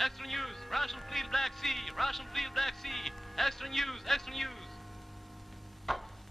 extra news. Russian fleet Black Sea, Russian fleet Black Sea. Extra news, extra news.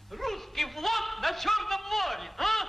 Русский флот на Черном море, а?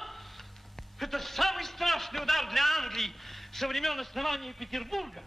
Это самый страшный удар для Англии со времен основания Петербурга.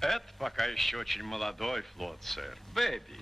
Это пока еще очень молодой флот, сэр. Baby.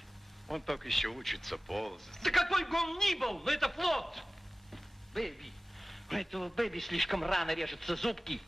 Он только еще учится ползать. Да какой бы он ни был, но это флот. Baby, у этого baby слишком рано режутся зубки.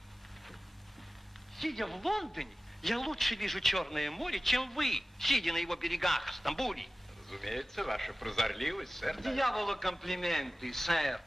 Сидя в Лондоне, я лучше вижу Черное море, чем вы, сидя на его берегах в Стамбуле. Разумеется, ваша прозорливость, сэр. Дьяволу комплименты, сэр.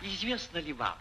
Известно ли вам,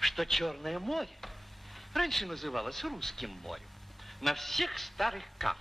что Черное море раньше называлось Русским морем на всех старых картах,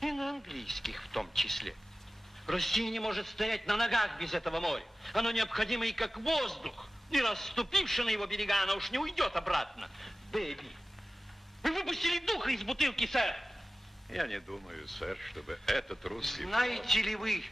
и на английских в том числе. Россия не может стоять на ногах без этого моря. Оно необходимо и как воздух. И расступивши на его берега, оно уж не уйдет обратно. Бэби, вы выпустили духа из бутылки, сэр. Я не думаю, сэр, чтобы этот русский... Знаете ли вы,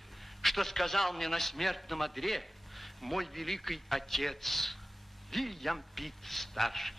что сказал мне на смертном одре мой великий отец, Вильям Питт старший?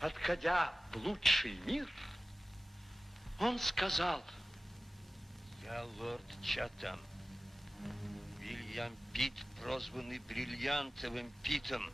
Отходя в лучший мир, он сказал... Я лорд Чатам. Вильям Питт, прозванный бриллиантовым Питом.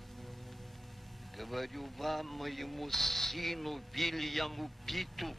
Говорю вам, моему сыну Вильяму Питу,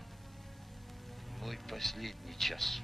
мой последний час.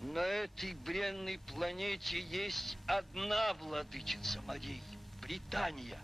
На этой бренной планете есть одна владычица морей – Британия.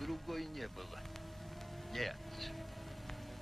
Другой не было. Нет.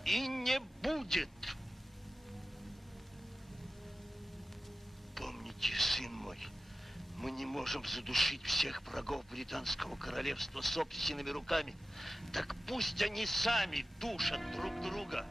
И не будет. Мы не можем задушить всех врагов британского королевства собственными руками. Так пусть они сами душат друг друга.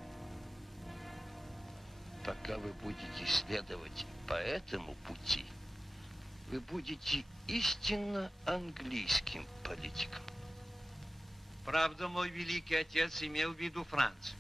Пока вы будете следовать по этому пути, вы будете истинно английским политиком. Правда, мой великий отец имел в виду Францию.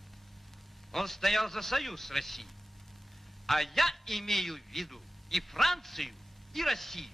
Он стоял за союз с Россией. А я имею в виду и Францию, и Россию.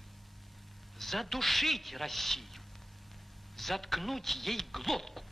Задушить Россию, заткнуть ей глотку.